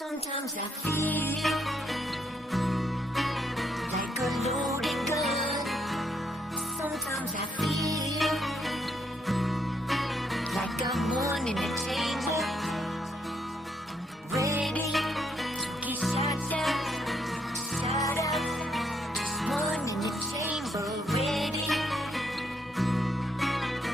Sometimes I feel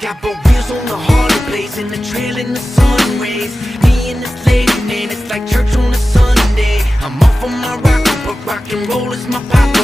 got both wheels on the Harley blazing the trail in the sun rays. Me and this lady, man, it's like church on a Sunday. I'm off on my rocker, but rock and roll is my papa.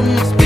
Remember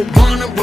Rolled up,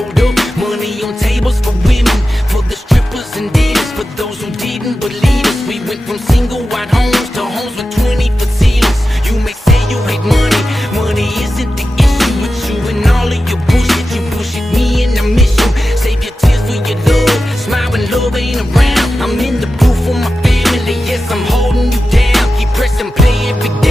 money on tables for women. For the strippers and dealers, for those who didn't believe us. We went from single white homes to homes with 20 foot ceilings. You may say you hate money, money isn't the issue with you and all of your bullshit. You bullshit me and I miss you. Save your tears for your love. Smile when love ain't around. I'm in the booth for my family. Yes, I'm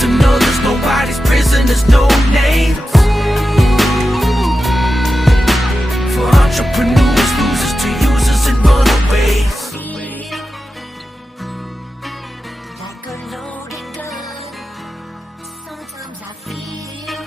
mothers and others, nobody's prisoners, no names. For entrepreneurs, losers to users and runaways. Like a loaded gun. Sometimes I feel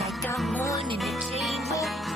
like I'm in a chamber,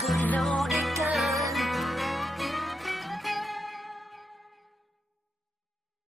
good Lord, it does.